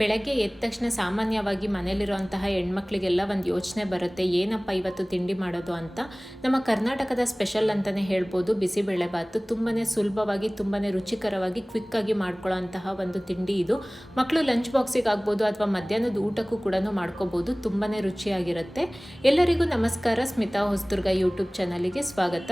ಬೆಳಗ್ಗೆ ಎದ್ದ ತಕ್ಷಣ ಸಾಮಾನ್ಯವಾಗಿ ಮನೇಲಿರುವಂತಹ ಹೆಣ್ಮಕ್ಳಿಗೆಲ್ಲ ಒಂದು ಯೋಚನೆ ಬರುತ್ತೆ, ಏನಪ್ಪ ಇವತ್ತು ತಿಂಡಿ ಮಾಡೋದು ಅಂತ. ನಮ್ಮ ಕರ್ನಾಟಕದ ಸ್ಪೆಷಲ್ ಅಂತಲೇ ಹೇಳ್ಬೋದು ಬಿಸಿಬೇಳೆಬಾತು ತುಂಬಾ ಸುಲಭವಾಗಿ ತುಂಬಾ ರುಚಿಕರವಾಗಿ ಕ್ವಿಕ್ಕಾಗಿ ಮಾಡ್ಕೊಳ್ಳೋ ಅಂತಹ ಒಂದು ತಿಂಡಿ ಇದು. ಮಕ್ಕಳು ಲಂಚ್ ಬಾಕ್ಸಿಗೆ ಆಗ್ಬೋದು ಅಥವಾ ಮಧ್ಯಾಹ್ನದ ಊಟಕ್ಕೂ ಕೂಡ ಮಾಡ್ಕೋಬೋದು ತುಂಬಾ ರುಚಿಯಾಗಿರುತ್ತೆ. ಎಲ್ಲರಿಗೂ ನಮಸ್ಕಾರ, ಸ್ಮಿತಾ ಹೊಸದುರ್ಗ ಯೂಟ್ಯೂಬ್ ಚಾನಲಿಗೆ ಸ್ವಾಗತ.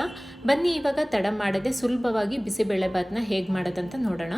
ಬನ್ನಿ ಇವಾಗ ತಡ ಮಾಡದೆ ಸುಲಭವಾಗಿ ಬಿಸಿಬೇಳೆಬಾತನ್ನ ಹೇಗೆ ಮಾಡೋದಂತ ನೋಡೋಣ.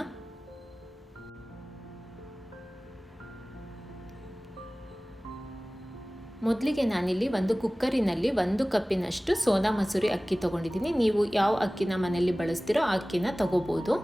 ಮೊದಲಿಗೆ ನಾನಿಲ್ಲಿ ಒಂದು ಕುಕ್ಕರಿನಲ್ಲಿ ಒಂದು ಕಪ್ಪಿನಷ್ಟು ಸೋನಾ ಮಸೂರಿ ಅಕ್ಕಿ ತೊಗೊಂಡಿದ್ದೀನಿ. ನೀವು ಯಾವ ಅಕ್ಕಿನ ಮನೆಯಲ್ಲಿ ಬಳಸ್ತೀರೋ ಆ ಅಕ್ಕಿನ ತೊಗೋಬೋದು.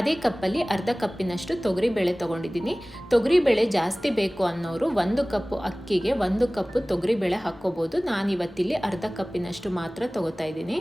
ಅದೇ ಕಪ್ಪಲ್ಲಿ ಅರ್ಧ ಕಪ್ಪಿನಷ್ಟು ತೊಗರಿಬೇಳೆ ತೊಗೊಂಡಿದ್ದೀನಿ. ತೊಗರಿಬೇಳೆ ಜಾಸ್ತಿ ಬೇಕು ಅನ್ನೋರು ಒಂದು ಕಪ್ಪು ಅಕ್ಕಿಗೆ ಒಂದು ಕಪ್ಪು ತೊಗರಿಬೇಳೆ ಹಾಕ್ಕೋಬೋದು. ನಾನಿವತ್ತಿಲ್ಲಿ ಅರ್ಧ ಕಪ್ಪಿನಷ್ಟು ಮಾತ್ರ ತೊಗೋತಾ ಇದ್ದೀನಿ.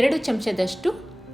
ಎರಡು ಚಮಚದಷ್ಟು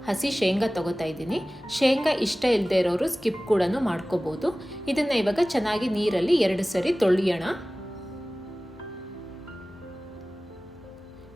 ಹಸಿ ಶೇಂಗಾ ತೊಗೋತಾ ಇದ್ದೀನಿ. ಶೇಂಗಾ ಇಷ್ಟ ಇಲ್ಲದೆ ಇರೋರು ಸ್ಕಿಪ್ ಕೂಡ ಮಾಡ್ಕೋಬೋದು. ಇದನ್ನು ಇವಾಗ ಚೆನ್ನಾಗಿ ನೀರಲ್ಲಿ ಎರಡು ಸರಿ ತೊಳೆಯೋಣ.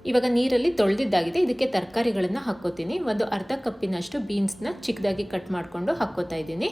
ಇವಾಗ ನೀರಲ್ಲಿ ತೊಳೆದಿದ್ದಾಗಿದೆ. ಇದಕ್ಕೆ ತರಕಾರಿಗಳನ್ನು ಹಾಕ್ಕೋತೀನಿ. ಒಂದು ಅರ್ಧ ಕಪ್ಪಿನಷ್ಟು ಬೀನ್ಸ್ನ ಚಿಕ್ಕದಾಗಿ ಕಟ್ ಮಾಡಿಕೊಂಡು ಹಾಕ್ಕೋತಾ ಇದ್ದೀನಿ.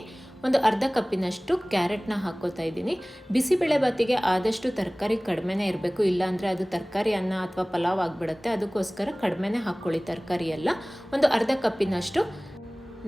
ಒಂದು ಅರ್ಧ ಕಪ್ಪಿನಷ್ಟು ಕ್ಯಾರೆಟ್ನ ಹಾಕ್ಕೋತಾ ಇದ್ದೀನಿ. ಬಿಸಿಬೇಳೆಭಾತಿಗೆ ಆದಷ್ಟು ತರಕಾರಿ ಕಡಿಮೆನೇ ಇರಬೇಕು. ಇಲ್ಲಾಂದರೆ ಅದು ತರಕಾರಿ ಅನ್ನ ಅಥವಾ ಪಲಾವ್ ಆಗಿಬಿಡುತ್ತೆ. ಅದಕ್ಕೋಸ್ಕರ ಕಡಿಮೆನೇ ಹಾಕ್ಕೊಳ್ಳಿ ತರಕಾರಿ ಎಲ್ಲ. ಒಂದು ಅರ್ಧ ಕಪ್ಪಿನಷ್ಟು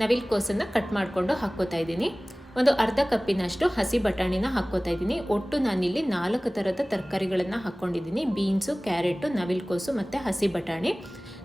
ನವಿಲ್ ಕೋಸನ್ನು ಕಟ್ ಮಾಡಿಕೊಂಡು ಹಾಕ್ಕೋತಾ ಇದ್ದೀನಿ. ಒಂದು ಅರ್ಧ ಕಪ್ಪಿನಷ್ಟು ಹಸಿ ಬಟಾಣಿನ ಹಾಕ್ಕೋತಾ ಇದ್ದೀನಿ. ಒಟ್ಟು ನಾನಿಲ್ಲಿ ನಾಲ್ಕು ಥರದ ತರಕಾರಿಗಳನ್ನು ಹಾಕ್ಕೊಂಡಿದ್ದೀನಿ. ಬೀನ್ಸು, ಕ್ಯಾರೆಟು, ನವಿಲ್ಕೋಸು ಮತ್ತು ಹಸಿ ಬಟಾಣಿ.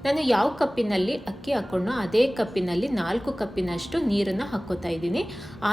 ನಾನು ಯಾವ ಕಪ್ಪಿನಲ್ಲಿ ಅಕ್ಕಿ ಹಾಕ್ಕೊಂಡು ಅದೇ ಕಪ್ಪಿನಲ್ಲಿ ನಾಲ್ಕು ಕಪ್ಪಿನಷ್ಟು ನೀರನ್ನು ಹಾಕ್ಕೋತಾ ಇದ್ದೀನಿ.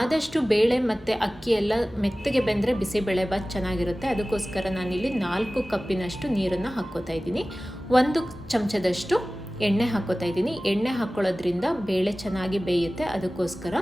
ಆದಷ್ಟು ಬೇಳೆ ಮತ್ತು ಅಕ್ಕಿ ಎಲ್ಲ ಮೆತ್ತಗೆ ಬೆಂದರೆ ಬಿಸಿಬೇಳೆ ಬಾತ್ ಚೆನ್ನಾಗಿರುತ್ತೆ. ಅದಕ್ಕೋಸ್ಕರ ನಾನಿಲ್ಲಿ ನಾಲ್ಕು ಕಪ್ಪಿನಷ್ಟು ನೀರನ್ನು ಹಾಕ್ಕೋತಾ ಇದ್ದೀನಿ. ಒಂದು ಚಮಚದಷ್ಟು ಎಣ್ಣೆ ಹಾಕ್ಕೋತಾ ಇದ್ದೀನಿ. ಎಣ್ಣೆ ಹಾಕ್ಕೊಳ್ಳೋದ್ರಿಂದ ಬೇಳೆ ಚೆನ್ನಾಗಿ ಬೇಯುತ್ತೆ. ಅದಕ್ಕೋಸ್ಕರ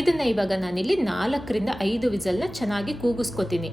ಇದನ್ನು ಇವಾಗ ನಾನಿಲ್ಲಿ ನಾಲ್ಕರಿಂದ ಐದು ವಿಸಲ್ನ ಚೆನ್ನಾಗಿ ಕೂಗಿಸ್ಕೊತೀನಿ.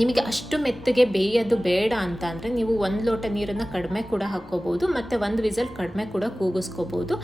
ನಿಮಗೆ ಅಷ್ಟು ಮೆತ್ತಗೆ ಬೇಯೋದು ಬೇಡ ಅಂತ ಅಂದರೆ ನೀವು ಒಂದು ಲೋಟ ನೀರನ್ನು ಕಡಿಮೆ ಕೂಡ ಹಾಕ್ಕೋಬೋದು, ಮತ್ತು ಒಂದು ವಿಸಲ್ ಕಡಿಮೆ ಕೂಡ ಕೂಗಿಸ್ಕೋಬೋದು.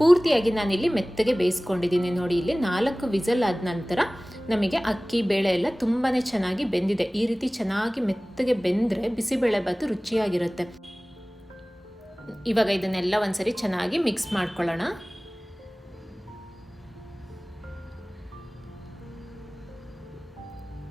ಪೂರ್ತಿಯಾಗಿ ನಾನಿಲ್ಲಿ ಮೆತ್ತಗೆ ಬೇಯಿಸ್ಕೊಂಡಿದ್ದೀನಿ ನೋಡಿ, ಇಲ್ಲಿ ನಾಲ್ಕು ವಿಸಲ್ ಆದ ನಂತರ ನಮಗೆ ಅಕ್ಕಿ, ಬೇಳೆ ಎಲ್ಲ ತುಂಬಾ ಚೆನ್ನಾಗಿ ಬೆಂದಿದೆ. ಈ ರೀತಿ ಚೆನ್ನಾಗಿ ಮೆತ್ತಗೆ ಬೆಂದರೆ ಬಿಸಿಬೇಳೆಬಾತು ರುಚಿಯಾಗಿರುತ್ತೆ. ಇವಾಗ ಇದನ್ನೆಲ್ಲ ಒಂದ್ಸರಿ ಚೆನ್ನಾಗಿ ಮಿಕ್ಸ್ ಮಾಡ್ಕೊಳ್ಳೋಣ.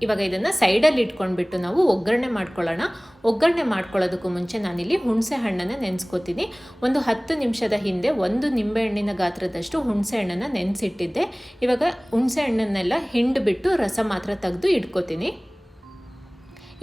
ಇವಾಗ ಇದನ್ನು ಸೈಡಲ್ಲಿ ಇಟ್ಕೊಂಡ್ಬಿಟ್ಟು ನಾವು ಒಗ್ಗರಣೆ ಮಾಡ್ಕೊಳ್ಳೋಣ. ಒಗ್ಗರಣೆ ಮಾಡ್ಕೊಳ್ಳೋದಕ್ಕೂ ಮುಂಚೆ ನಾನಿಲ್ಲಿ ಹುಣಸೆ ಹಣ್ಣನ್ನು ನೆನೆಸ್ಕೋತೀನಿ. ಒಂದು ಹತ್ತು ನಿಮಿಷದ ಹಿಂದೆ ಒಂದು ನಿಂಬೆಹಣ್ಣಿನ ಗಾತ್ರದಷ್ಟು ಹುಣಸೆ ಹಣ್ಣನ್ನು ನೆನೆಸಿಟ್ಟಿದ್ದೆ. ಇವಾಗ ಹುಣಸೆ ಹಣ್ಣನ್ನೆಲ್ಲ ಹಿಂಡ್ಬಿಟ್ಟು ರಸ ಮಾತ್ರ ತೆಗೆದು ಇಟ್ಕೋತೀನಿ.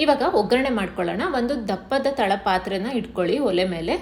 ಇವಾಗ ಒಗ್ಗರಣೆ ಮಾಡ್ಕೊಳ್ಳೋಣ. ಒಂದು ದಪ್ಪದ ತಳ ಪಾತ್ರೆನ ಇಟ್ಕೊಳ್ಳಿ ಒಲೆ ಮೇಲೆ.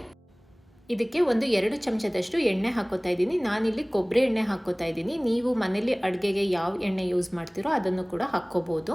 ಇದಕ್ಕೆ ಒಂದು ಎರಡು ಚಮಚದಷ್ಟು ಎಣ್ಣೆ ಹಾಕೋತಾ ಇದ್ದೀನಿ. ನಾನಿಲ್ಲಿ ಕೊಬ್ಬರಿ ಎಣ್ಣೆ ಹಾಕೋತಾ ಇದ್ದೀನಿ. ನೀವು ಮನೇಲಿ ಅಡುಗೆಗೆ ಯಾವ ಎಣ್ಣೆ ಯೂಸ್ ಮಾಡ್ತೀರೋ ಅದನ್ನು ಕೂಡ ಹಾಕ್ಕೋಬೋದು.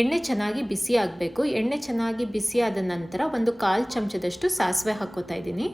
ಎಣ್ಣೆ ಚೆನ್ನಾಗಿ ಬಿಸಿ ಆಗಬೇಕು. ಎಣ್ಣೆ ಚೆನ್ನಾಗಿ ಬಿಸಿ ಆದ ನಂತರ ಒಂದು ಕಾಲು ಚಮಚದಷ್ಟು ಸಾಸಿವೆ ಹಾಕೋತಾ ಇದ್ದೀನಿ.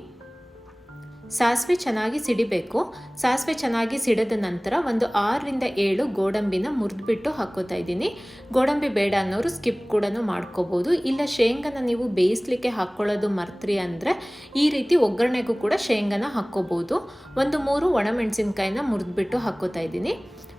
ಸಾಸಿವೆ ಚೆನ್ನಾಗಿ ಸಿಡಿಬೇಕು. ಸಾಸಿವೆ ಚೆನ್ನಾಗಿ ಸಿಡಿದ ನಂತರ ಒಂದು ಆರರಿಂದ ಏಳು ಗೋಡಂಬಿನ ಮುರಿದ್ಬಿಟ್ಟು ಹಾಕೋತಾ ಇದ್ದೀನಿ. ಗೋಡಂಬಿ ಬೇಡ ಅನ್ನೋರು ಸ್ಕಿಪ್ ಕೂಡ ಮಾಡ್ಕೋಬೋದು. ಇಲ್ಲ ಶೇಂಗನ ನೀವು ಬೇಯಿಸ್ಲಿಕ್ಕೆ ಹಾಕ್ಕೊಳ್ಳೋದು ಮರ್ತ್ರಿ ಅಂದರೆ ಈ ರೀತಿ ಒಗ್ಗರಣೆಗೂ ಕೂಡ ಶೇಂಗನ ಹಾಕ್ಕೋಬೋದು. ಒಂದು ಮೂರು ಒಣಮೆಣಸಿನ್ಕಾಯಿನ ಮುರಿದ್ಬಿಟ್ಟು ಹಾಕೋತಾ ಇದ್ದೀನಿ.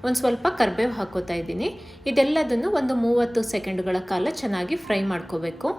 ಒಂದು ಸ್ವಲ್ಪ ಕರ್ಬೇವು ಹಾಕೋತಾ ಇದ್ದೀನಿ. ಇದೆಲ್ಲದನ್ನು ಒಂದು ಮೂವತ್ತು ಸೆಕೆಂಡ್ಗಳ ಕಾಲ ಚೆನ್ನಾಗಿ ಫ್ರೈ ಮಾಡ್ಕೋಬೇಕು.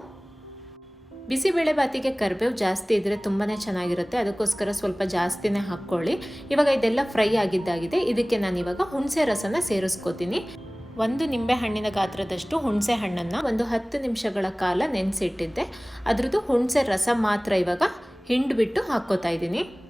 ಬಿಸಿಬೇಳೆಭಾತಿಗೆ ಕರಿಬೇವು ಜಾಸ್ತಿ ಇದ್ದರೆ ತುಂಬಾ ಚೆನ್ನಾಗಿರುತ್ತೆ. ಅದಕ್ಕೋಸ್ಕರ ಸ್ವಲ್ಪ ಜಾಸ್ತಿನೇ ಹಾಕ್ಕೊಳ್ಳಿ. ಇವಾಗ ಇದೆಲ್ಲ ಫ್ರೈ ಆಗಿದ್ದಾಗಿದೆ. ಇದಕ್ಕೆ ನಾನು ಇವಾಗ ಹುಣಸೆ ರಸನ ಸೇರಿಸ್ಕೋತೀನಿ. ಒಂದು ನಿಂಬೆ ಹಣ್ಣಿನ ಗಾತ್ರದಷ್ಟು ಹುಣಸೆ ಹಣ್ಣನ್ನು ಒಂದು ಹತ್ತು ನಿಮಿಷಗಳ ಕಾಲ ನೆನೆಸಿಟ್ಟಿದ್ದೆ. ಅದ್ರದ್ದು ಹುಣಸೆ ರಸ ಮಾತ್ರ ಇವಾಗ ಹಿಂಡ್ಬಿಟ್ಟು ಹಾಕ್ಕೋತಾ ಇದ್ದೀನಿ.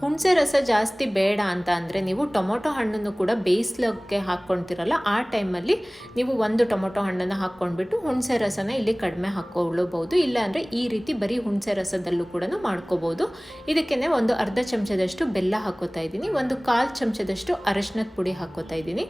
ಹುಣಸೆ ರಸ ಜಾಸ್ತಿ ಬೇಡ ಅಂತ ಅಂದರೆ ನೀವು ಟೊಮೊಟೊ ಹಣ್ಣನ್ನು ಕೂಡ ಬೇಯಿಸ್ಲಕ್ಕೆ ಹಾಕ್ಕೊಳ್ತಿರಲ್ಲ ಆ ಟೈಮಲ್ಲಿ ನೀವು ಒಂದು ಟೊಮೊಟೊ ಹಣ್ಣನ್ನು ಹಾಕ್ಕೊಂಡ್ಬಿಟ್ಟು ಹುಣಸೆ ರಸನ ಇಲ್ಲಿ ಕಡಿಮೆ ಹಾಕ್ಕೊಳ್ಳಬಹುದು. ಇಲ್ಲಾಂದರೆ ಈ ರೀತಿ ಬರೀ ಹುಣಸೆ ರಸದಲ್ಲೂ ಕೂಡ ಮಾಡ್ಕೋಬೋದು. ಇದಕ್ಕೇ ಒಂದು ಅರ್ಧ ಚಮಚದಷ್ಟು ಬೆಲ್ಲ ಹಾಕೋತಾ ಇದ್ದೀನಿ, ಒಂದು ಕಾಲು ಚಮಚದಷ್ಟು ಅರಶಿನದ ಪುಡಿ ಹಾಕೋತಾ ಇದ್ದೀನಿ.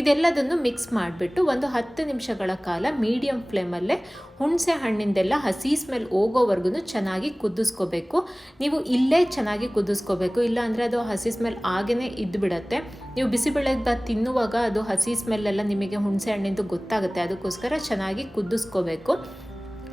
ಇದೆಲ್ಲದನ್ನು ಮಿಕ್ಸ್ ಮಾಡಿಬಿಟ್ಟು ಒಂದು ಹತ್ತು ನಿಮಿಷಗಳ ಕಾಲ ಮೀಡಿಯಂ ಫ್ಲೇಮಲ್ಲೇ ಹುಣಸೆ ಹಣ್ಣಿಂದೆಲ್ಲ ಹಸಿ ಸ್ಮೆಲ್ ಹೋಗೋವರೆಗೂ ಚೆನ್ನಾಗಿ ಕುದಿಸ್ಕೋಬೇಕು. ನೀವು ಇಲ್ಲೇ ಚೆನ್ನಾಗಿ ಕುದಿಸ್ಕೋಬೇಕು. ಇಲ್ಲಾಂದರೆ ಅದು ಹಸಿ ಸ್ಮೆಲ್ ಆಗೇ ಇದ್ದುಬಿಡತ್ತೆ ನೀವು ಬಿಸಿಬೇಳೆದ ತಿನ್ನುವಾಗ ಅದು ಹಸಿ ಸ್ಮೆಲ್ಲೆಲ್ಲ ನಿಮಗೆ ಹುಣಸೆ ಹಣ್ಣಿಂದು ಗೊತ್ತಾಗುತ್ತೆ. ಅದಕ್ಕೋಸ್ಕರ ಚೆನ್ನಾಗಿ ಕುದಿಸ್ಕೋಬೇಕು.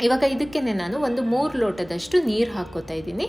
ಇವಾಗ ಇದಕ್ಕೆ ನಾನು ಒಂದು ಮೂರು ಲೋಟದಷ್ಟು ನೀರು ಹಾಕ್ಕೋತಾ ಇದ್ದೀನಿ.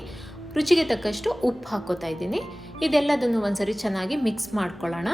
ರುಚಿಗೆ ತಕ್ಕಷ್ಟು ಉಪ್ಪು ಹಾಕೋತಾ ಇದ್ದೀನಿ. ಇದೆಲ್ಲದನ್ನು ಒಂದ್ಸರಿ ಚೆನ್ನಾಗಿ ಮಿಕ್ಸ್ ಮಾಡ್ಕೊಳ್ಳೋಣ.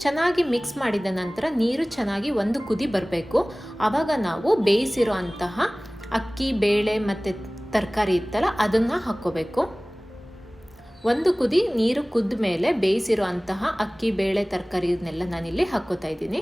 ಚೆನ್ನಾಗಿ ಮಿಕ್ಸ್ ಮಾಡಿದ ನಂತರ ನೀರು ಚೆನ್ನಾಗಿ ಒಂದು ಕುದಿ ಬರಬೇಕು. ಆವಾಗ ನಾವು ಬೇಯಿಸಿರೋ ಅಂತಹ ಅಕ್ಕಿ, ಬೇಳೆ ಮತ್ತು ತರಕಾರಿ ಇತ್ತಲ್ಲ, ಅದನ್ನು ಹಾಕ್ಕೋಬೇಕು. ಒಂದು ಕುದಿ ನೀರು ಕುದ್ದ ಮೇಲೆ ಬೇಯಿಸಿರೋ ಅಂತಹ ಅಕ್ಕಿ, ಬೇಳೆ, ತರಕಾರಿ ಇದನ್ನೆಲ್ಲ ನಾನಿಲ್ಲಿ ಹಾಕ್ಕೋತಾ ಇದ್ದೀನಿ.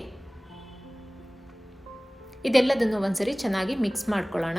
ಇದೆಲ್ಲದನ್ನು ಒಂದ್ಸರಿ ಚೆನ್ನಾಗಿ ಮಿಕ್ಸ್ ಮಾಡ್ಕೊಳ್ಳೋಣ.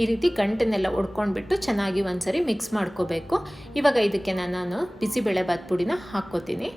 ಈ ರೀತಿ ಗಂಟನ್ನೆಲ್ಲ ಒಡ್ಕೊಂಡ್ಬಿಟ್ಟು ಚೆನ್ನಾಗಿ ಒಂದ್ಸರಿ ಮಿಕ್ಸ್ ಮಾಡ್ಕೋಬೇಕು. ಇವಾಗ ಇದಕ್ಕೆ ನಾನು ಬಿಸಿಬೇಳೆಬಾತ್ ಪುಡಿನ ಹಾಕ್ಕೋತೀನಿ.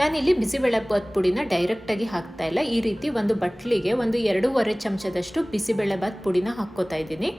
ನಾನಿಲ್ಲಿ ಬಿಸಿಬೇಳೆಬಾತ್ ಪುಡಿನ ಡೈರೆಕ್ಟಾಗಿ ಹಾಕ್ತಾ ಇಲ್ಲ. ಈ ರೀತಿ ಒಂದು ಬಟ್ಲಿಗೆ ಒಂದು ಎರಡೂವರೆ ಚಮಚದಷ್ಟು ಬಿಸಿಬೇಳೆಬಾತ್ ಪುಡಿನ ಹಾಕ್ಕೋತಾ ಇದ್ದೀನಿ.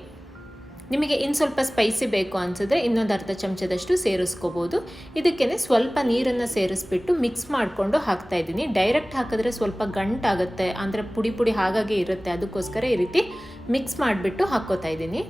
ನಿಮಗೆ ಇನ್ನು ಸ್ವಲ್ಪ ಸ್ಪೈಸಿ ಬೇಕು ಅನಿಸಿದ್ರೆ ಇನ್ನೊಂದು ಅರ್ಧ ಚಮಚದಷ್ಟು ಸೇರಿಸ್ಕೋಬೋದು. ಇದಕ್ಕೇ ಸ್ವಲ್ಪ ನೀರನ್ನು ಸೇರಿಸ್ಬಿಟ್ಟು ಮಿಕ್ಸ್ ಮಾಡಿಕೊಂಡು ಹಾಕ್ತಾ ಇದ್ದೀನಿ. ಡೈರೆಕ್ಟ್ ಹಾಕಿದ್ರೆ ಸ್ವಲ್ಪ ಗಂಟಾಗುತ್ತೆ, ಅಂದರೆ ಪುಡಿ ಪುಡಿ ಹಾಗಾಗಿ ಇರುತ್ತೆ. ಅದಕ್ಕೋಸ್ಕರ ಈ ರೀತಿ ಮಿಕ್ಸ್ ಮಾಡಿಬಿಟ್ಟು ಹಾಕ್ಕೋತಾ ಇದ್ದೀನಿ.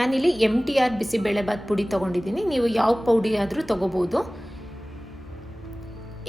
ನಾನಿಲ್ಲಿ ಎಂ ಟಿ ಆರ್ ಬಿಸಿಬೇಳೆಬಾತ್ ಪುಡಿ ತೊಗೊಂಡಿದ್ದೀನಿ. ನೀವು ಯಾವ ಪೌಡಿ ಆದರೂ ತೊಗೋಬೋದು.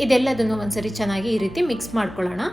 ಇದೆಲ್ಲದನ್ನು ಒಂದ್ಸರಿ ಚೆನ್ನಾಗಿ ಈ ರೀತಿ ಮಿಕ್ಸ್ ಮಾಡ್ಕೊಳ್ಳೋಣ.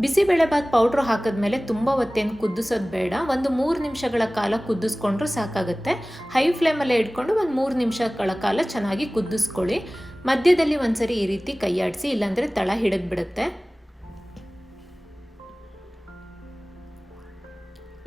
ಬಿಸಿಬೇಳೆಬಾತ್ ಪೌಡ್ರ್ ಹಾಕಿದ್ಮೇಲೆ ತುಂಬ ಹೊತ್ತೇನು ಕುದಿಸೋದು ಬೇಡ. ಒಂದು ಮೂರು ನಿಮಿಷಗಳ ಕಾಲ ಕುದಿಸ್ಕೊಂಡ್ರೂ ಸಾಕಾಗುತ್ತೆ. ಹೈ ಫ್ಲೇಮಲ್ಲೇ ಇಟ್ಕೊಂಡು ಒಂದು ಮೂರು ನಿಮಿಷಗಳ ಕಾಲ ಚೆನ್ನಾಗಿ ಕುದಿಸ್ಕೊಳ್ಳಿ. ಮಧ್ಯದಲ್ಲಿ ಒಂದ್ಸರಿ ಈ ರೀತಿ ಕೈಯಾಡಿಸಿ, ಇಲ್ಲಾಂದರೆ ತಳ ಹಿಡಿದ್ಬಿಡುತ್ತೆ.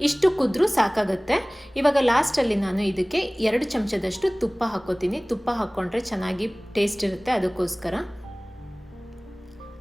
ಇಷ್ಟು ಕುದ್ರೂ ಸಾಕಾಗುತ್ತೆ. ಇವಾಗ ಲಾಸ್ಟಲ್ಲಿ ನಾನು ಇದಕ್ಕೆ ಎರಡು ಚಮಚದಷ್ಟು ತುಪ್ಪ ಹಾಕೋತೀನಿ. ತುಪ್ಪ ಹಾಕ್ಕೊಂಡ್ರೆ ಚೆನ್ನಾಗಿ ಟೇಸ್ಟ್ ಇರುತ್ತೆ ಅದಕ್ಕೋಸ್ಕರ.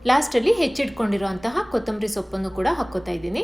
ಲಾಸ್ಟಲ್ಲಿ ಹೆಚ್ಚಿಟ್ಕೊಂಡಿರುವಂತಹ ಕೊತ್ತಂಬರಿ ಸೊಪ್ಪನ್ನು ಕೂಡ ಹಾಕ್ಕೋತಾ ಇದ್ದೀನಿ.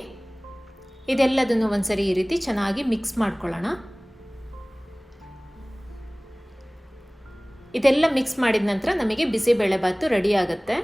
ಇದೆಲ್ಲದನ್ನು ಒಂದ್ಸರಿ ಈ ರೀತಿ ಚೆನ್ನಾಗಿ ಮಿಕ್ಸ್ ಮಾಡ್ಕೊಳ್ಳೋಣ. ಇದೆಲ್ಲ ಮಿಕ್ಸ್ ಮಾಡಿದ ನಂತರ ನಮಗೆ ಬಿಸಿಬೇಳೆಬಾತು ರೆಡಿ ಆಗುತ್ತೆ.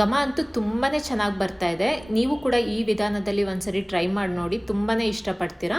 ಘಮ ಅಂತೂ ತುಂಬಾ ಚೆನ್ನಾಗಿ ಬರ್ತಾ ಇದೆ. ನೀವು ಕೂಡ ಈ ವಿಧಾನದಲ್ಲಿ ಒಂದ್ಸರಿ ಟ್ರೈ ಮಾಡಿ ನೋಡಿ ತುಂಬಾ ಇಷ್ಟಪಡ್ತೀರಾ?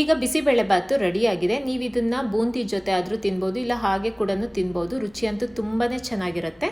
ಈಗ ಬಿಸಿಬೇಳೆಬಾತು ರೆಡಿಯಾಗಿದೆ ನೀವು ಇದನ್ನು ಬೂಂದಿ ಜೊತೆ ಆದರೂ ತಿನ್ಬೋದು, ಇಲ್ಲ ಹಾಗೆ ಕೂಡ ತಿನ್ಬೋದು. ರುಚಿ ಅಂತೂ ತುಂಬಾ ಚೆನ್ನಾಗಿರುತ್ತೆ.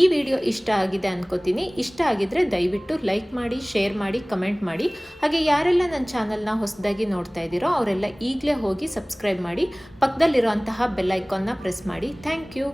ಈ ವಿಡಿಯೋ ಇಷ್ಟ ಆಗಿದೆ ಅನ್ಕೋತೀನಿ. ಇಷ್ಟ ಆಗಿದ್ರೆ ದಯವಿಟ್ಟು ಲೈಕ್ ಮಾಡಿ ಶೇರ್ ಮಾಡಿ ಕಮೆಂಟ್ ಮಾಡಿ. ಹಾಗೆ ಯಾರೆಲ್ಲ ನನ್ನ ಚಾನಲ್ನ ಹೊಸದಾಗಿ ನೋಡ್ತಾ ಇದ್ದೀರೋ, ಅವರೆಲ್ಲ ಈಗಲೇ ಹೋಗಿ ಸಬ್ಸ್ಕ್ರೈಬ್ ಮಾಡಿ. ಪಕ್ಕದಲ್ಲಿರುವಂತಹ ಬೆಲ್ ಐಕಾನ್ನ ಪ್ರೆಸ್ ಮಾಡಿ. Thank you